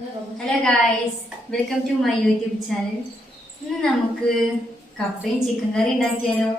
Hello guys welcome to my YouTube channel ഇന്ന് നമുക്ക് കപ്പയും ചിക്കൻ കറി ഉണ്ടാക്കിയാലോ?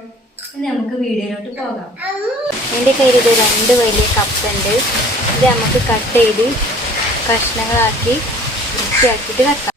ഇന്ന് നമുക്ക് വീഡിയോയിലോട്ട് പോകാം. എന്റെ കയ്യിൽ ഇത് രണ്ട് വലിയ കപ്പുണ്ട്. ഇത് നമുക്ക് കട്ട് ചെയ്ത് കഷ്ണങ്ങളാക്കി വൃത്തിയാക്കിയിട്ട് വെക്കാം.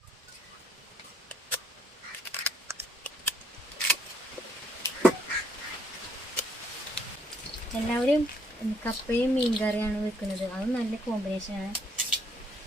എല്ലാവരും കപ്പയും മീൻ കറിയാണ് വെക്കുന്നത്. അത് നല്ല കോമ്പിനേഷനാണ്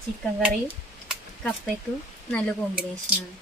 ചിക്കൻ കറിയും കപ്പയ്ക്കും നല്ല കോമ്പിനേഷനാണ്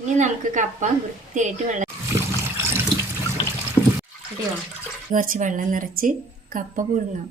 ഇനി നമുക്ക് കപ്പ വൃത്തിയായിട്ട് വെള്ളം കുറച്ച് വെള്ളം നിറച്ച് കപ്പ പുഴുങ്ങാം.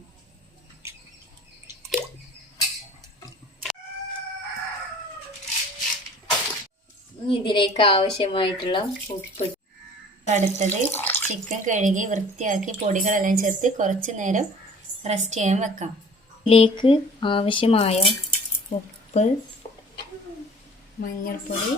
ഇതിലേക്ക് ആവശ്യമായിട്ടുള്ള ഉപ്പ് അടുത്തത് ചിക്കൻ കഴുകി വൃത്തിയാക്കി പൊടികളെല്ലാം ചേർത്ത് കുറച്ച് നേരം റെസ്റ്റ് ചെയ്യാൻ വെക്കാം. ഇതിലേക്ക് ആവശ്യമായ ഉപ്പ് മഞ്ഞൾപ്പൊടി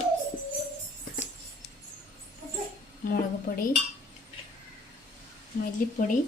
മുളക് പൊടി മല്ലിപ്പൊടി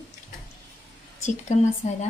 ചിക്കൻ മസാല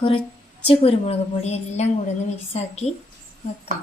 കുറച്ച് കുരുമുളക് പൊടി എല്ലാം കൂടെ ഒന്ന് മിക്സാക്കി വെക്കാം.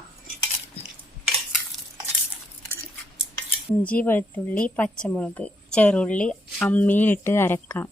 ഇഞ്ചി വെളുത്തുള്ളി പച്ചമുളക്. ചെറുള്ളി അമ്മിയിലിട്ട് അരക്കാം.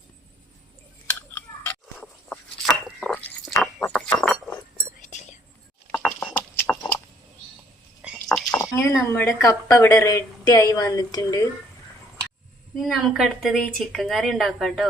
അങ്ങനെ നമ്മുടെ കപ്പ ഇവിടെ റെഡി ആയി വന്നിട്ടുണ്ട്. ഇനി നമുക്കടുത്തത് ഈ ചിക്കൻ കറി ഉണ്ടാക്കാം കേട്ടോ.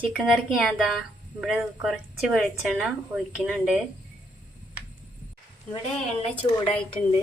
ചിക്കൻ കറിക്ക് ഞാൻ ഇതാ ഇവിടെ കുറച്ച് വെളിച്ചെണ്ണ ഒഴിക്കുന്നുണ്ട്. ഇവിടെ എണ്ണ ചൂടായിട്ടുണ്ട്.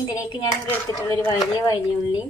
ഇതിലേക്ക് ഞാൻ ഇവിടെ എടുത്തിട്ടുള്ള ഒരു വലിയ വലിയ ഉള്ളി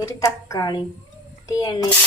ഒരു തക്കാളി ഈ എണ്ണയിൽ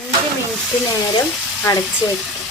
അഞ്ച് മിനിറ്റ് നേരം അടച്ച് വെക്കും.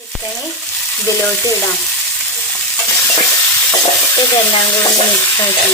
ചിക്കന് ഇതിലോട്ട് ഇടാം. ഇതെല്ലാം കൂടി മിക്സ് ആക്കി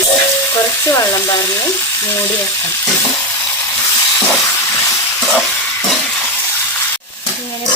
കുറച്ച് വെള്ളം പറഞ്ഞ് മൂടി വെക്കാം. ഇങ്ങനെ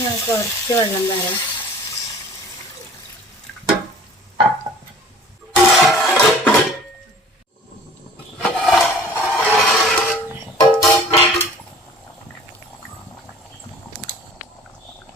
ഞാൻ കുറച്ച് വെള്ളം തരാം.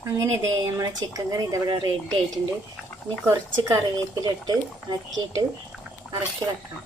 അങ്ങനെ ഇതേ നമ്മുടെ ചിക്കൻ കറി ഇതവിടെ റെഡി ആയിട്ടുണ്ട്. ഇനി കുറച്ച് കറിവേപ്പിലിട്ട് ഇളക്കിയിട്ട് ഇറക്കി വെക്കാം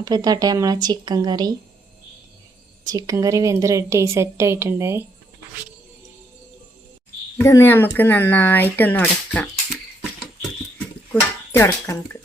അപ്പോൾ ഇതാട്ടെ നമ്മളെ ചിക്കൻ കറി ചിക്കൻ കറി വെന്ത് റെഡി സെറ്റ് ആയിട്ടുണ്ട്. ഇതൊന്ന് നമുക്ക് നന്നായിട്ടൊന്ന് ഉടക്കാം. കുത്തി ഉടക്കാം നമുക്ക്.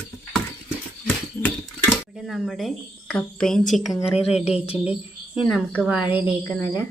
ഇവിടെ നമ്മുടെ കപ്പയും ചിക്കൻ കറി റെഡി ആയിട്ടുണ്ട്. ഇനി നമുക്ക് വാഴയിലേക്ക് നല്ല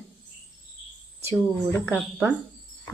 ചൂട് കപ്പ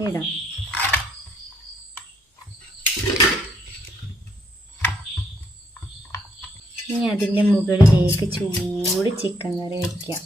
ഇടാം. ഇനി അതിന്റെ മുകളിലേക്ക് ചൂട് ചിക്കൻ കറി വയ്ക്കാം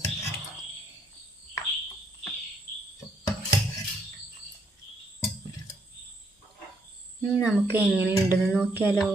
ഇനി നമുക്ക് എങ്ങനെയുണ്ടെന്ന് നോക്കിയാലോ?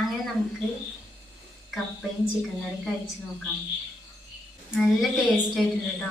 അങ്ങനെ നമുക്ക് കപ്പയും ചിക്കൻ കറി കഴിച്ച് നോക്കാം. നല്ല ടേസ്റ്റ് ആയിട്ടുണ്ട് കേട്ടോ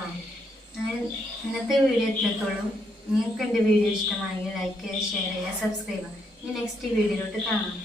ഇന്നത്തെ വീഡിയോ എത്രത്തോളം നിങ്ങൾക്ക് എന്റെ വീഡിയോ ഇഷ്ടമായെങ്കിൽ ലൈക്ക് ചെയ്യുക ഷെയർ ചെയ്യുക സബ്സ്ക്രൈബ് ചെയ്യുക. ഇനി നെക്സ്റ്റ് വീഡിയോയിലോട്ട് കാണാം.